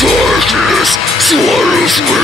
Darkness swallows me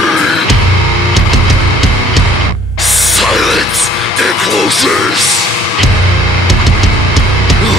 Silence encloses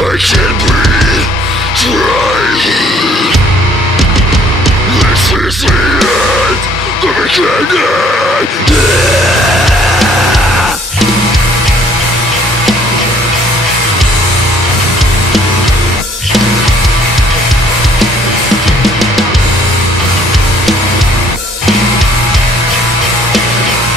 I can't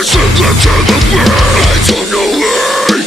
on the I don't know why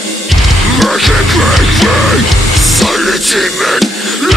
I can't break me. Silent in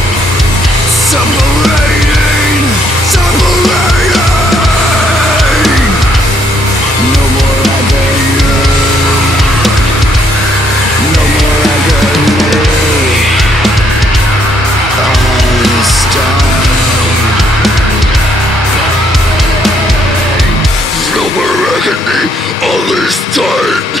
understand.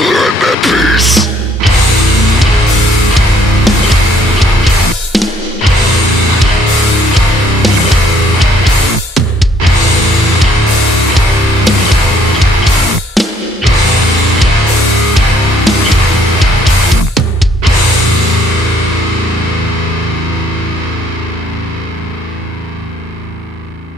I'm at peace.